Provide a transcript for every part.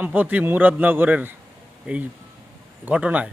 সম্প্রতি মুরাদনগরের এই ঘটনায়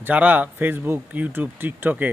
যারা ফেসবুক ইউটিউব টিকটকে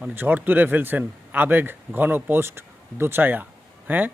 মানে ঝড় তুলে ফেলছেন, আবেগ ঘন পোস্ট দোচায়া হ্যাঁ?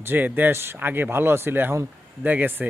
যে দেশ আগে ভালো আছিল, এখন দেখেছে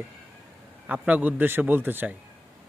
আপনাকে উদ্দেশ্যে বলতে চাই,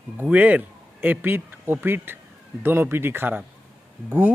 গুয়ের এপিট ওপিট দোনোপিটি খারাপ। গু,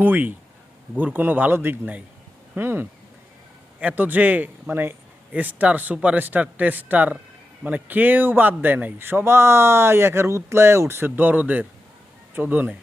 গুই, গুর কোনো ভালো দিক নাই। হুম? এত যে মানে স্টার, সুপারস্টার, টেস্টার মানে কেউ বাদ দেয় নাই। সবাই একের উতলায় উঠছে দরদের চোদনে।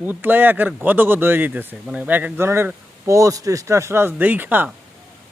উতলায় একের গদগদ হয়ে যেতেছে মানে এক এক ধরনের পোস্ট স্টাস দেখা,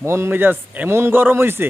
মন মেজাজ এমন গরম হইছে।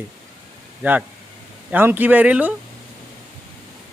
যাক, এখন কি বাইরে এলো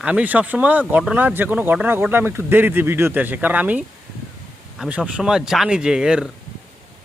আমি সবসময় ঘটনা যে কোনো ঘটনা ঘটলে আমি একটু দেরিতে ভিডিওতে আসি। কারণ আমি আমি সবসময় জানি যে এর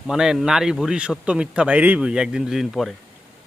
মানে নারী ভুরি সত্য মিথ্যা বাইরেই বই, একদিন দুদিন পরে।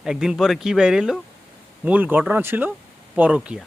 একদিন পরে কি বাইরে এলো মূল ঘটনা ছিল পরকিয়া।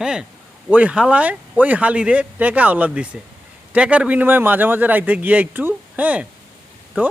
হ্যাঁ ওই হালায় ওই হালিরে টেকা ওলাদ দিছে। টেকার বিনিময়ে মাঝে মাঝে রাইতে গিয়ে একটু হ্যাঁ তো,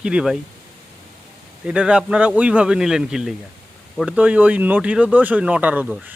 কী রে ভাই? এটারে আপনারা ওইভাবে নিলেন কি লেগা? ওটা তো ওই ওই নটিরও দোষ, ওই নটারও দোষ।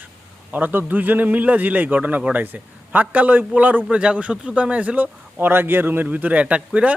ওরা তো দুইজনে মিল্লা জিলাই ঘটনা ঘটাইছে। ফাঁককাল ওই পোলার উপরে যাগো শত্রুতা মেয়েছিল, ওরা গিয়ে রুমের ভিতরে অ্যাটাক কইরা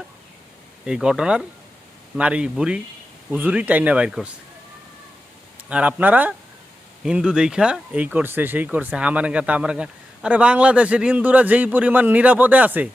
এই ঘটনার নারী, বুড়ি, উজুরি টাইনা বাইর করছে। আর আপনারা হিন্দু দেখা, এই করছে, সেই করছে হামারেঙ্গা তামারেঙ্গা। আরে বাংলাদেশের হিন্দুরা যেই পরিমাণ নিরাপদে আছে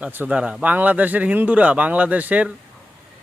আচ্ছা দাঁড়া, বাংলাদেশের হিন্দুরা, বাংলাদেশের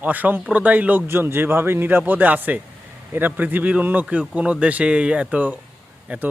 অসম্প্রদায় লোকজন যেভাবে নিরাপদে আছে, এটা পৃথিবীর অন্য কোনো দেশে এত এত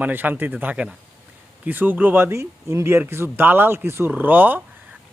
মানে শান্তিতে থাকে না। কিছু উগ্রবাদী, ইন্ডিয়ার কিছু দালাল, কিছু র,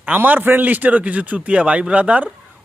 আমার ফ্রেন্ড লিস্টেরও কিছু চুতিয়া ভাই ব্রাদার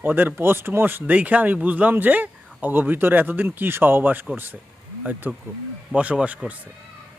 ওদের পোস্ট মোস্ট দেখে আমি বুঝলাম যে অগ, ভিতরে এতদিন কি সহবাস করছে? হয়তো বসবাস করছে।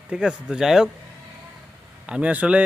ঠিক আছে, তো যাই হোক, আমি আসলে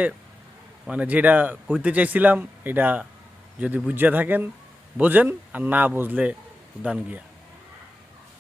মানে যেটা কইতে চাইছিলাম, এটা যদি বুঝিয়া থাকেন, বোঝেন, আর না বুঝলে দান গিয়া।